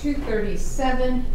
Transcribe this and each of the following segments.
two thirty-seven.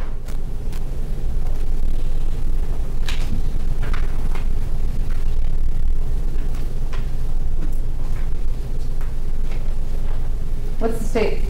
What's the state,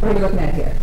what are we looking at here?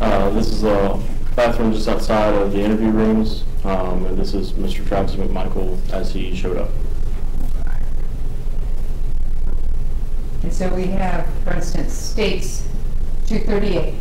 Uh, This is a bathroom just outside of the interview rooms, um, and this is Mr. Travis McMichael as he showed up. And so we have, for instance, states two thirty-eight.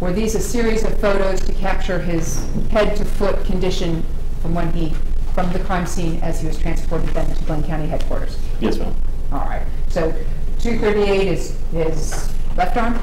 Were these a series of photos to capture his head-to-foot condition from when he, from the crime scene as he was transported then to Glynn County headquarters? Yes, ma'am. All right, so two thirty-eight is his left arm,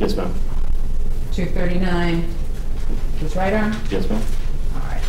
Yes, ma'am. two thirty-nine his right arm? Yes, ma'am. All right.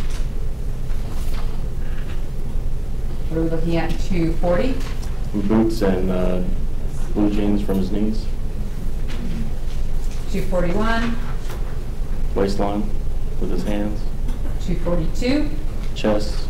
What are we looking at, two forty? Boots and uh, blue jeans from his knees, 241, waistline with his hands, 242, chest,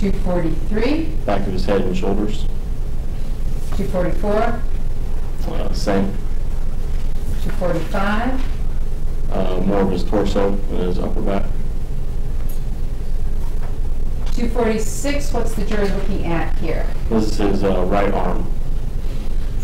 243, back of his head and shoulders, 244, uh, same. 245, Uh, More of his torso and his upper back. 246, what's the jury looking at here? This is his uh, right arm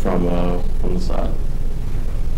from, uh, from the side.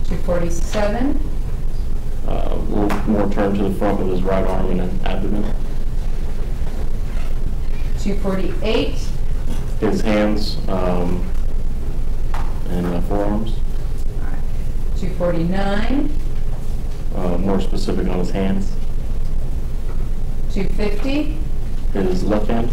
247, Uh, A little more turned to the front with his right arm and abdomen. 248, His hands um, and uh, forearms, 249, uh, more specific on his hands. 250, His left hand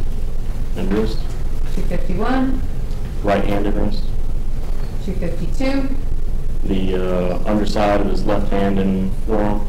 and wrist, 251, right hand and wrist. 252, The uh, underside of his left hand and forearm,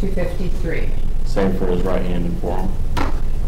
253. same for his right hand and forearm.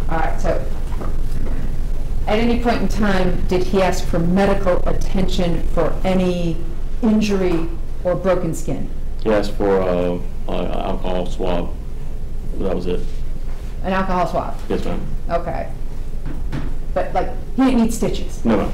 All right, so at any point in time, did he ask for medical attention for any injury or broken skin? He asked for uh, uh, alcohol swab. That was it. An alcohol swab? Yes, ma'am. Okay. But like, he didn't need stitches? No, ma'am.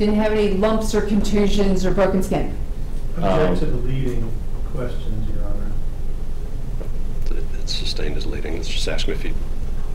Didn't have any lumps or contusions or broken skin? Object um, to the leading questions, Your Honor. It's sustained as leading, let's just ask him if he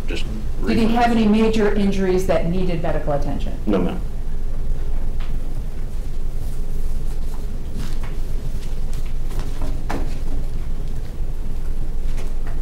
just. Did he have any major injuries that needed medical attention? No, ma'am.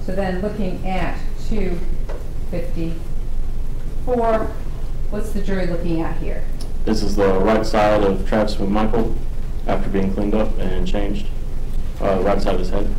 So then looking at two fifty-four, what's the jury looking at here? This is the right side of Travis McMichael after being cleaned up and changed. Uh, right side of his head.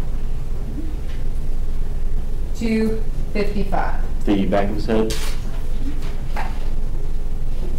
Two fifty-five. The back of his head.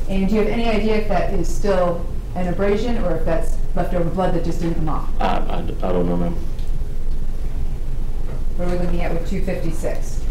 And do you have any idea if that is still an abrasion or if that's leftover blood that just didn't come off? I, I, I don't know, ma'am. What are we looking at with two fifty-six?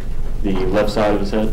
The left side of his head.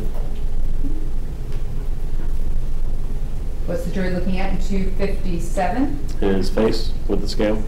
What's the jury looking at in two fifty-seven? His face with the scale.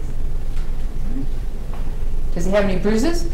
Does he have any bruises?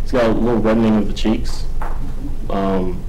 He's got a little reddening of the cheeks. Um,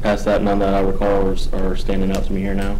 past that, none that I recall are, are standing out to me here now.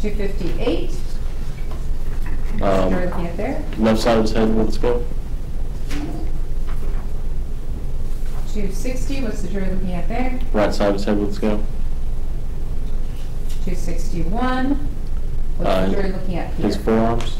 Two fifty-eight? What's the Um, jury looking at there? Left side of his head with the scale. Two sixty, what's the jury looking at there? Right side of his head with the scale. Two sixty-one, what's Uh, jury looking at here? His forearms.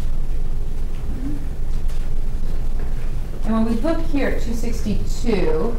And when we look here at two sixty-two,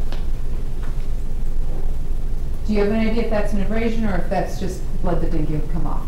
do you have any idea if that's an abrasion or if that's just blood that didn't give- come off?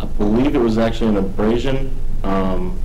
I believe it was actually an abrasion. Um,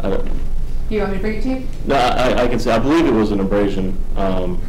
I don't, Do you want me to bring it to you? no, I, I can say, I believe it was an abrasion. Um,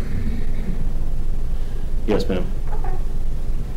yes, ma'am. Okay.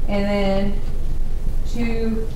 And then two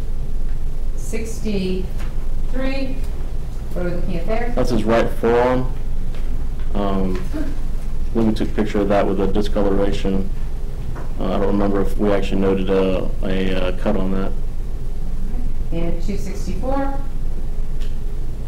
sixty-three, what are we looking at there? That's his right forearm. Um, we took a picture of that with a discoloration. Uh, I don't remember if we actually noted a, a uh, cut on that. And two sixty-four,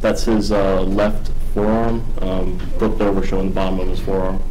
That's his uh, left forearm, um, flipped over showing the bottom of his forearm.